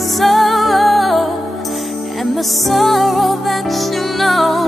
soul, and the sorrow that you know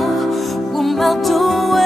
will melt away,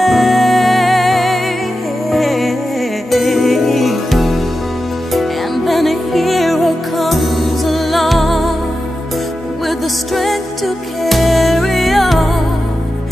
and then a hero comes along with the strength to carry on,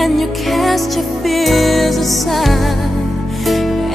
and you cast your fears aside,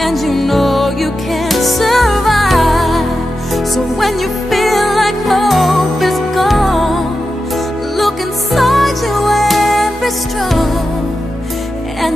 and you know you can't survive. So when you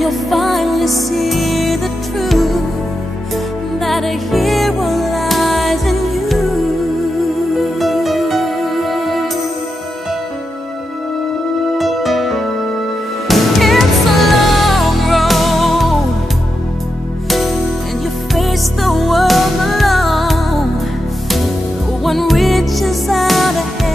you'll finally see the truth that a hero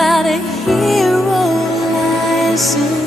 That a hero lies in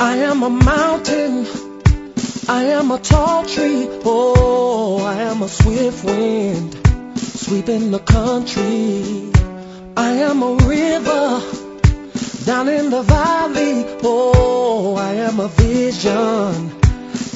I am a mountain. I am a tall tree. Oh, I am a swift wind sweeping the country. I am a river down in the valley. Oh, I am a vision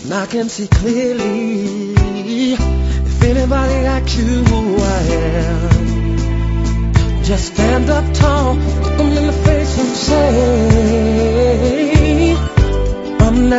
and I can see clearly. If anybody asks you I am, just stand up tall, look 'em in the face and say,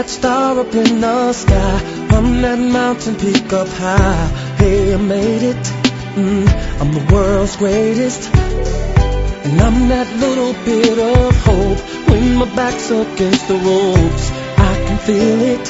that star up in the sky, I'm that mountain peak up high. Hey, I made it. Mm, I'm the world's greatest. And I'm that little bit of hope when my back's against the ropes. I can feel it.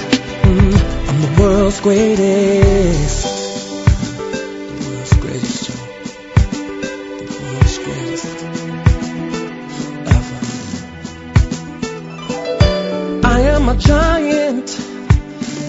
Mm, I'm the world's greatest.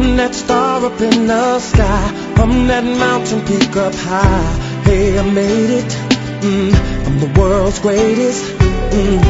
I'm that star up in the sky, I'm that mountain peak up high. Hey, I made it. Mm, I'm the world's greatest. Mm,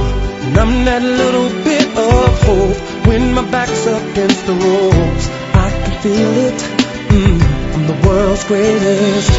and I'm that little bit of hope when my back's against the ropes. I can feel it. Mm, I'm the world's greatest.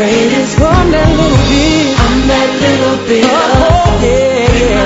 Greatest. I'm that little bit. I'm that little bit. Oh, oh yeah.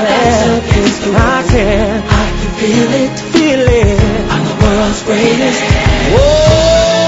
I can. I can feel it. Feel it. I'm the world's greatest. Whoa.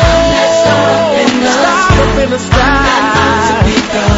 I'm that star up in the star up in the sky.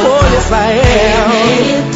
Oh, yes, I am.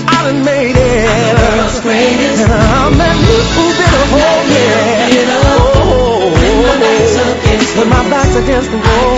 I done made it. I'm the world's greatest. And I'm that little bit of hope. Yeah. Oh, when my back's against the wall.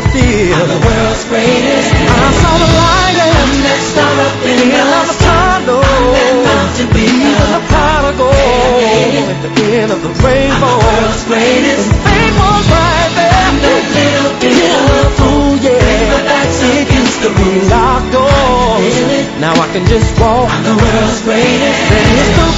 Could feel I'm the world's greatest. I saw the light and I'm that star up in the end of the tunnel. I'm that mountain peak even the prodigal at the end of the rainbow. I'm the world's greatest. And fame was right there. I'm that little bit of ooh yeah. My back's against the locked doors. Now I can just walk. I'm the world's greatest. And it's the greatest.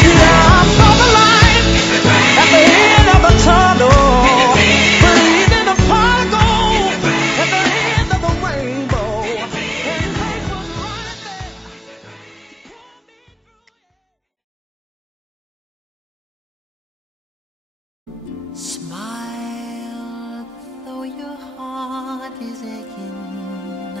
Smile, though your heart is aching.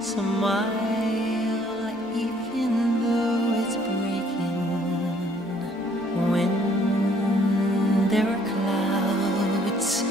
Smile, even though it's breaking. When there are clouds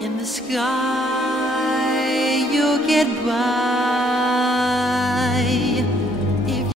in the sky, you'll get by.